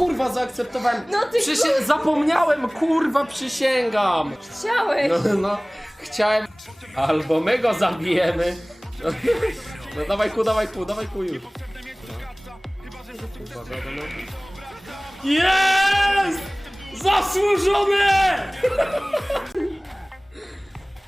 kurwa, zaakceptowałem. No ty Przysię- Zapomniałem, kurwa, przysięgam. Chciałeś! No, no, chciałem. Albo my go zabijemy. No, no dawaj ku, dawaj ku, dawaj ku już. Jest! Zasłużone!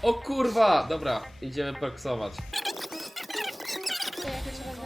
O kurwa! Dobra, idziemy rozwiązanie.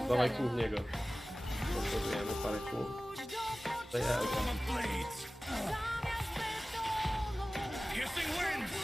Dawaj kół w niego. Potrzebujemy parę kół. To ja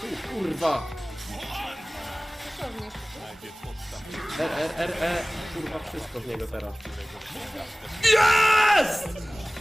U, Kurwa! R, R, R, E. Kurwa, wszystko w niego teraz. Jest!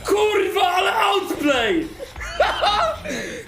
Kurwa, ale outplay!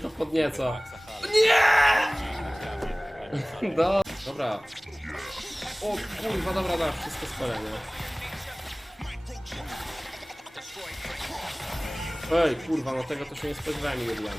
To podnieca. Nie! Do... Dobra. O kurwa, dobra, dobra, wszystko spalenie. Ej, kurwa, no tego to się nie spodziewałem, Julianie.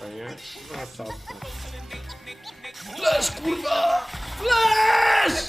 Fajnie? No co? Flash, kurwa! Flash!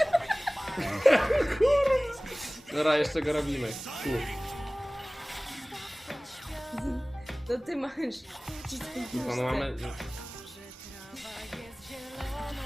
kurwa! Dobra, jeszcze go robimy. Tu. To ty masz. Kurwa, no mamy...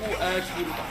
UE, kurwa.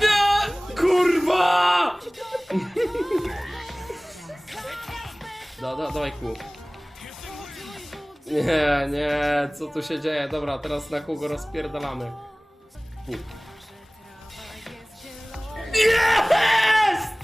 Nie! Kurwa! Da, da, dawaj kół. Nie, nie, co tu się dzieje? Dobra, teraz na kół go rozpierdalamy. Kół. Jest!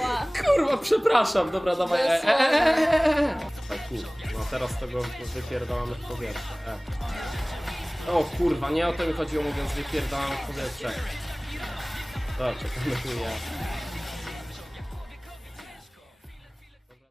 Ła. Kurwa, przepraszam, dobra, dawaj. E, e, e, e, e. Dawaj kół. No teraz to go wypierdalamy w powietrze. E. O kurwa, nie o to mi chodziło mówiąc wypierdalamy w powietrze. Dobra, czekamy tu nie.